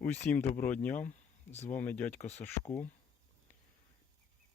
Усім доброго дня! З вами дядько Сашко.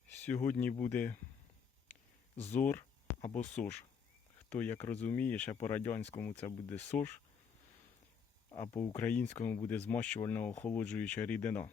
Сьогодні буде зор або сош. Хто як розуміє, ще по радянському це буде сош, а по українському буде змащувально охолоджуюча рідина.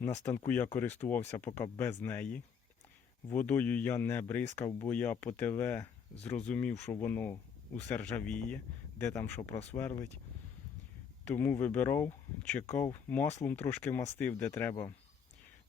На станку я користувався поки без неї. Водою я не бризкав, бо я по ТВ зрозумів, що воно усе ржавіє, де там що просверлить. Тому вибирав, чекав, маслом трошки мастив, де треба.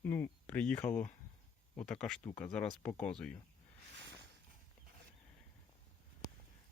Ну, приїхала отака штука. Зараз показую.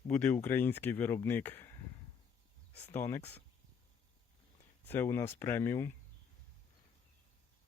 Буде український виробник Stanex. Це у нас преміум.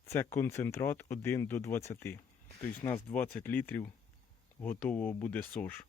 Це концентрат 1 до 20. Тобто у нас 20 літрів готового буде сош.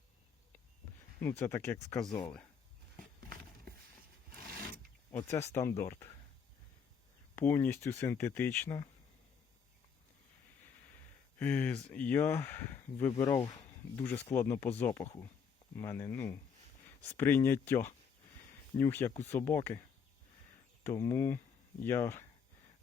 Ну, це так як сказали. Оце стандарт. Повністю синтетична. Е, Я вибирав дуже складно по запаху. У мене, ну, сприйняття. Нюх як у собаки. Тому я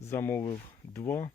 замовив два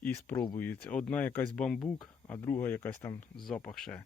і спробую. Одна якась бамбук, а друга якась там запах ще.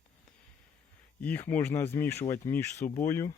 Їх можна змішувати між собою,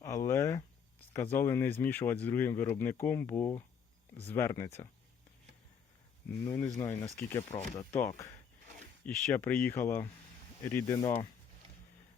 але сказали не змішувати з другим виробником, бо звернеться. Ну, не знаю наскільки правда. Так. І ще приїхала рідина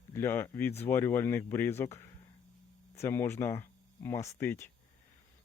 для відзварювальних бризок. Це можна мастити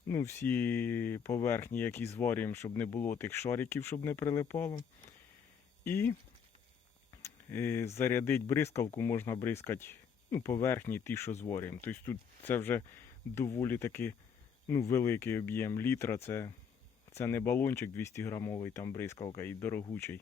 ну, всі поверхні, які зварюємо, щоб не було тих шариків, щоб не прилипало. І е, зарядити бризкалку можна бризкати ну, поверхні ті, що зварюємо. Тобто тут це вже доволі таки ну, великий об'єм літра. Це, це не балончик 200 грамовий, там бризкалка і дорогучий.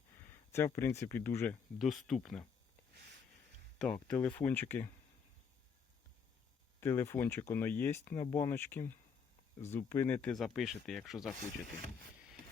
Це, в принципі, дуже доступно. Так, телефончики. Телефончик воно є на баночці. Зупините, запишете, якщо захочете.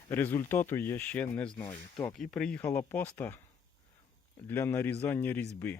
Результату я ще не знаю. Так, і приїхала паста для нарізання різьби.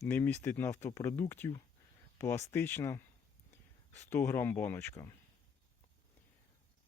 Не містить нафтопродуктів, пластична, 100 грам баночка.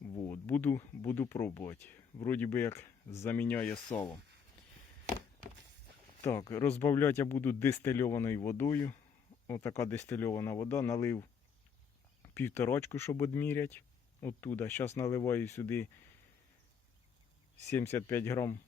Вот, буду, буду пробувати. Вроді би як заміняє сало. Так, розбавляти я буду дистильованою водою. Отака дистильована вода. Налив півторачку, щоб одміряти. Оттуда. Зараз наливаю сюди 75 грам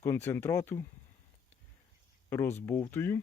концентрату розбовтую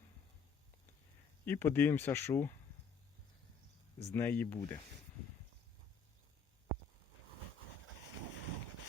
і подивимося, що з неї буде.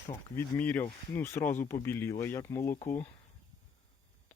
Так, відміряв, ну, сразу побіліло, як молоко.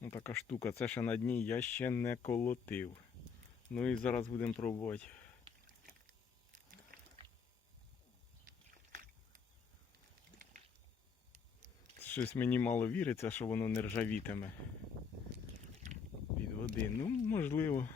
Ось така штука, це ще на дні я ще не колотив. Ну і зараз будемо пробувати. Щось мені мало віриться, що воно не ржавітиме від. Ну, можливо,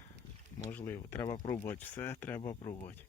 можливо. Треба пробувати. Все треба пробувати.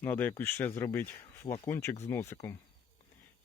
Треба якось ще зробити флакончик з носиком.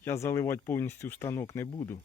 Я заливати повністю станок не буду.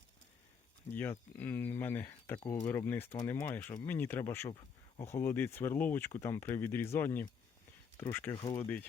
Я, У мене такого виробництва немає. Щоб, мені треба, щоб охолодити сверловочку там при відрізанні. Трошки охолодити.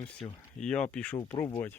Ну все, я пішов пробувати,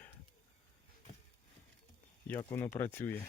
як воно працює.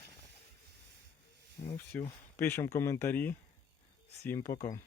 Ну все, пишемо коментарі. Всім пока.